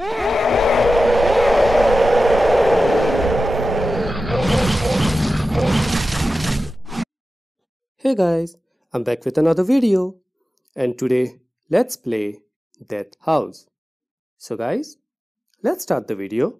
Hey guys, I'm back with another video and today let's play Death House. So guys, let's start the video.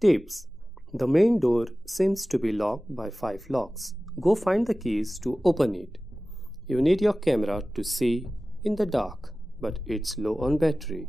Tips The main door seems to be locked by 5 locks. Go find the keys to open it. You need your camera to see in the dark but it's low on battery.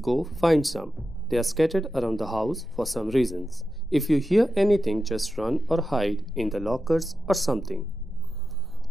Go find some. They are scattered around the house for some reasons. If you hear anything, just run or hide in the lockers or something.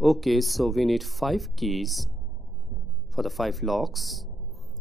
Okay, so we need 5 keys for the 5 locks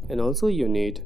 and also you need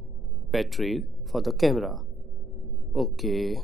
battery for the camera. Okay,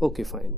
okay fine.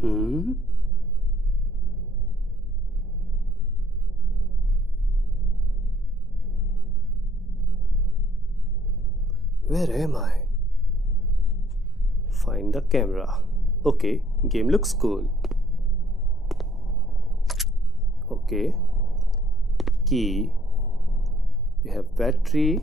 Hmm? Where am I? Find the camera. Okay, game looks cool. Okay. Key. We have battery.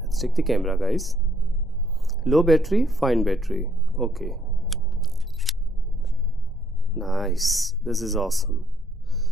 Let's take the camera, guys. Low battery, find battery. Okay. Nice. This is awesome.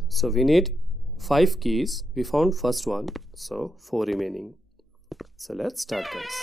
So we need five keys. We found first one. So four remaining. So let's start guys.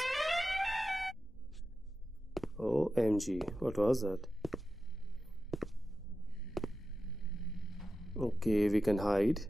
OMG, what was that? Okay, we can hide.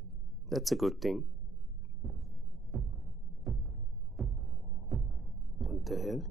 That's a good thing. What the hell?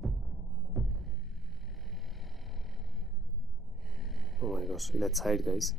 Oh my let's hide guys.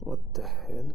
What the hell?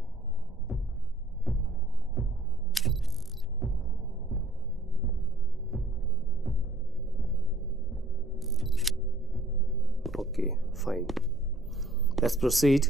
okay fine let's proceed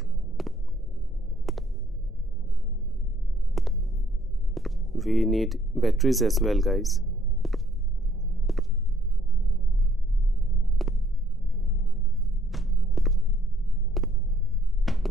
we need batteries as well guys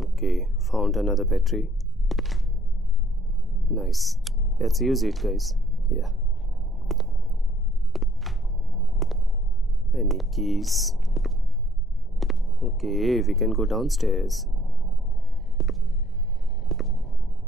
okay found another battery nice let's use it guys yeah any keys Okay, we can go downstairs.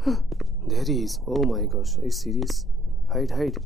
there he is. Oh my gosh, are you serious? Hide, hide.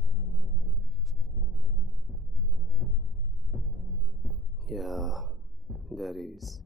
Yeah, there he is.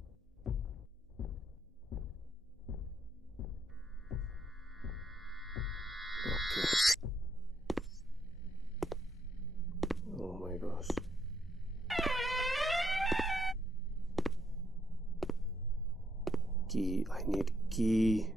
I need key.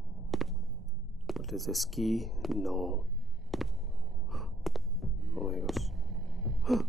What is this key? No. Oh my gosh.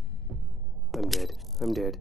I'm dead. I'm dead.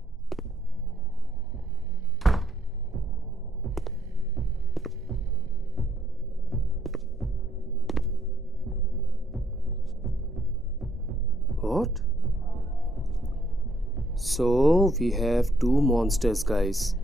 What? So we have two monsters guys.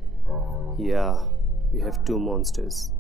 Yeah we have two monsters.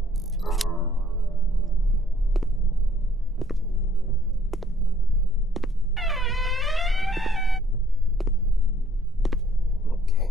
Okay.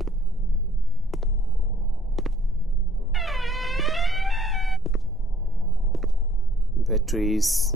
Batteries,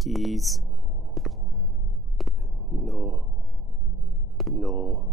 keys, no, no.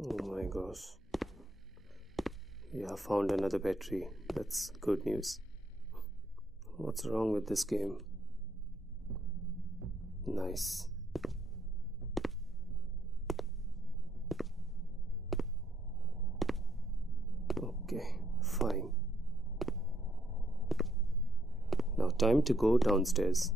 oh my gosh yeah found another battery. That's good news. What's wrong with this game? Nice. Okay fine. Now time to go downstairs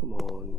come on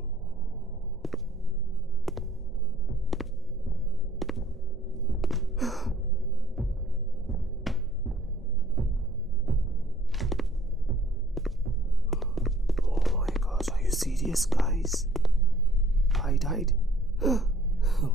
hide, hide.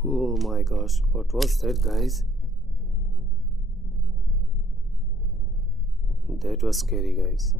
Oh my gosh, what was that, guys? That was scary, guys.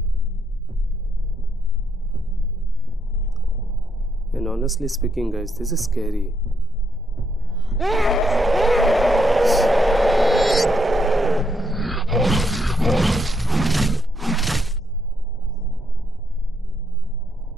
And honestly speaking, guys, this is scary.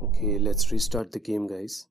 Okay, let's restart the game, guys.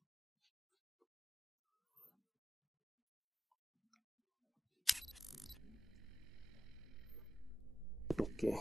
Okay.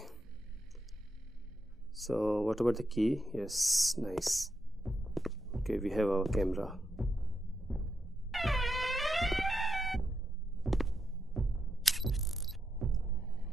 So, what about the key? Yes, nice. Okay, we have our camera.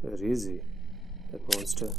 Is he? That monster.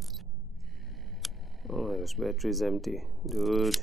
Oh gosh, battery is empty. Dude.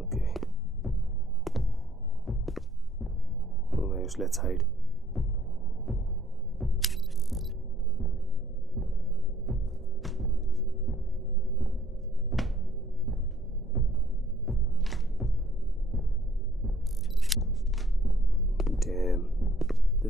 Okay. Oh my gosh, let's hide.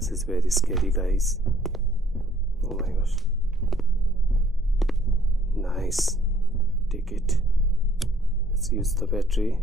This is very scary, guys. Oh my gosh. Nice. Take it. Let's use the battery.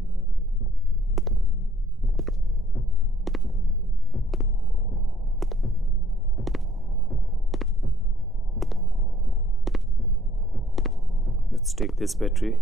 Let's take this battery.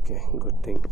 Okay, good thing.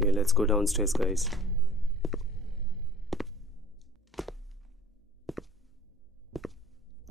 Okay, let's go downstairs, guys.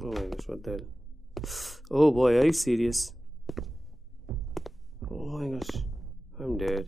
Oh my gosh, what the hell? Oh boy, are you serious? Oh my gosh, I'm dead.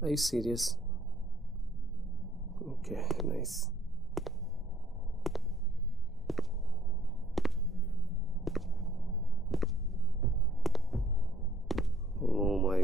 Are you serious? Okay, nice.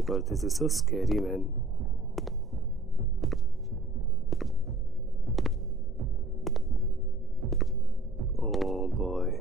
Oh this is so scary, man. Oh boy.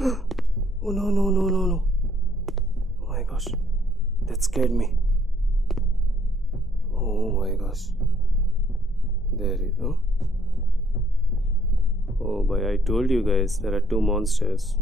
oh no, no, no, no, no. Oh my gosh. That scared me. Oh my gosh. There is, huh? Oh boy, I told you guys there are two monsters.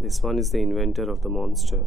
This one is the inventor of the monster.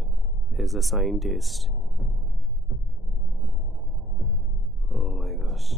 He's the scientist. Oh my gosh.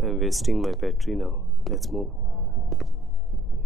I'm wasting my battery now. Let's move.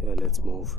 Yeah, let's move.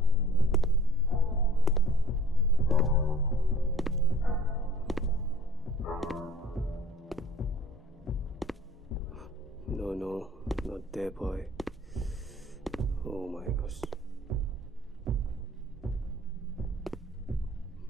Boy. Oh my gosh.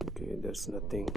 Okay, there's nothing.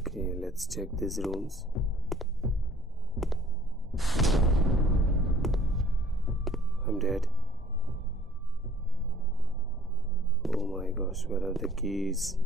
Okay, let's check these rooms. I'm dead. Oh my gosh, where are the keys?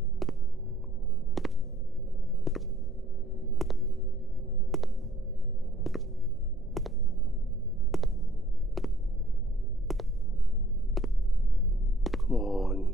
Come on.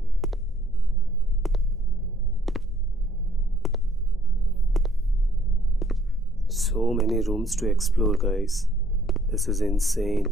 So many rooms to explore, guys. This is insane.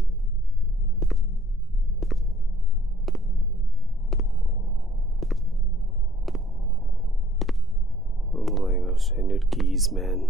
Oh my gosh, I need keys, man.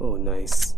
Oh, nice.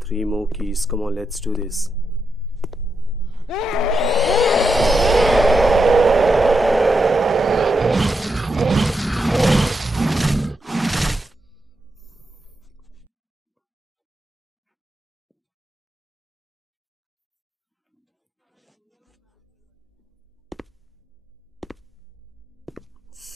Three more keys. Come on, let's do this.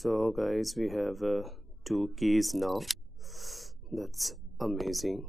So, guys, we have uh, two keys now. That's amazing.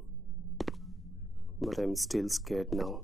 But I'm still scared now.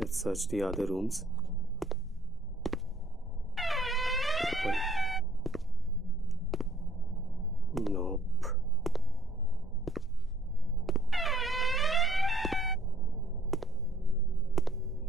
Let's search the other rooms. Nope.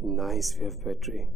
Nice, we have battery.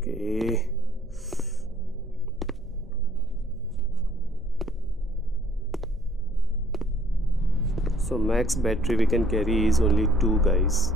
Okay. So max battery we can carry is only two guys.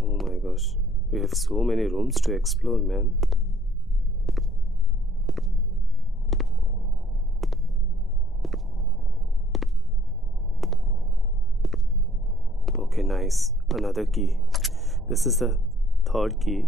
Oh my gosh, we have so many rooms to explore, man. Okay nice another key. This is the third key.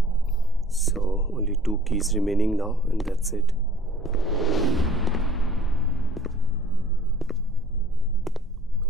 So only two keys remaining now and that's it.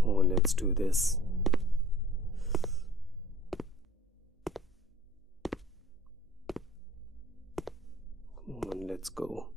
Oh let's do this come on let's go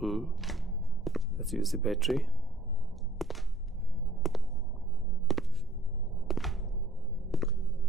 hmm let's use the battery.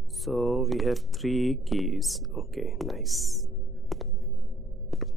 So we have three keys. Okay nice.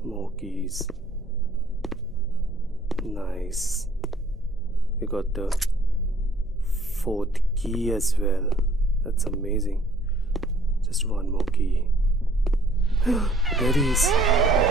More keys. Nice. We got the fourth key as well. That's amazing. Just one more key. There there is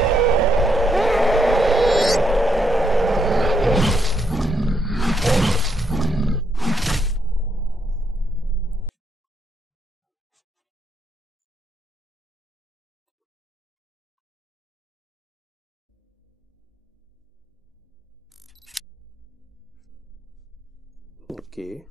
okay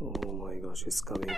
oh my gosh it's coming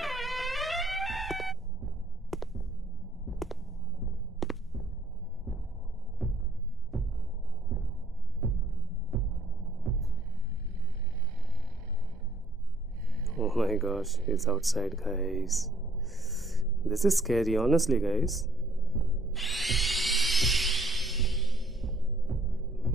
my gosh it's outside guys this is scary honestly guys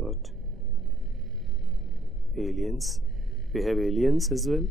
what? Aliens? We have aliens as well?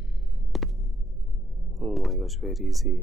Oh my gosh, where is he?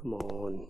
Come on.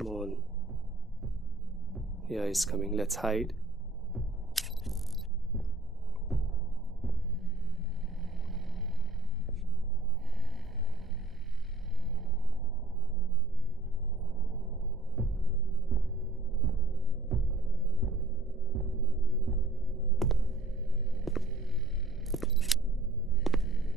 Come on. Yeah, he's coming. Let's hide.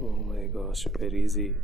Oh my gosh, very easy.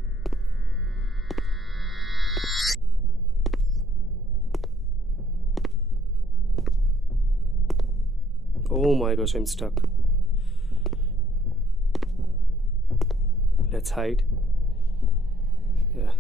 Oh my gosh, I'm stuck. Let's hide. Yeah.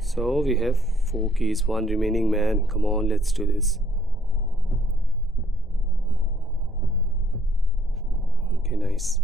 So we have four keys, one remaining man. Come on, let's do this. Okay, nice.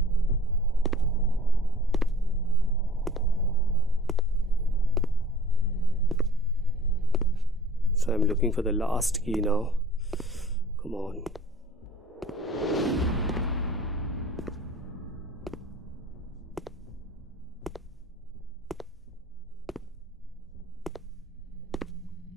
So I'm looking for the last key now. Come on.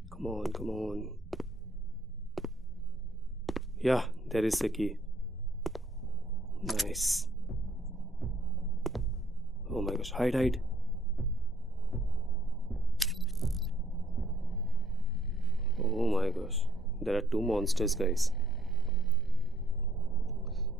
Come on, come on. Yeah, there is the key. Nice. Oh my gosh, hide, hide. There are two monsters, guys.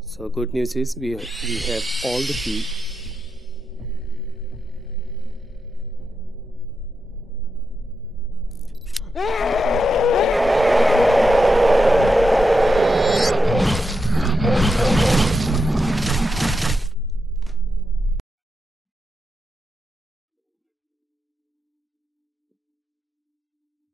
So good news is we we have all the key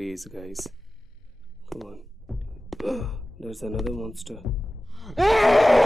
Guys. Come on. There's another monster.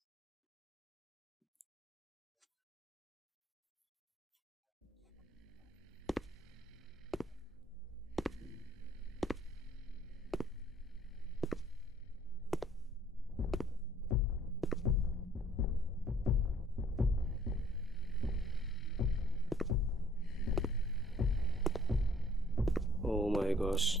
Oh my gosh.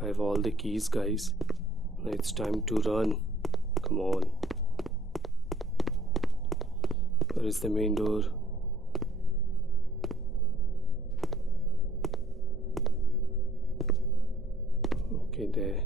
I have the keys, guys. It's time to run. Come on. Where is the main door? Okay, there.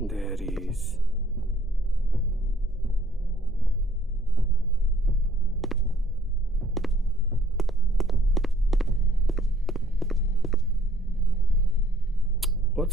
there he is.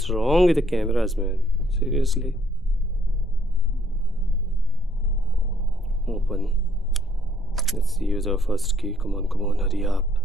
Wrong with the cameras, man? Seriously? Open. Let's use our first key. Come on, come on, hurry up.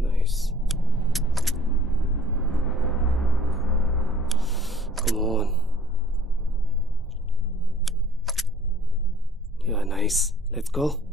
Nice. Come on. Yeah, nice. Let's go.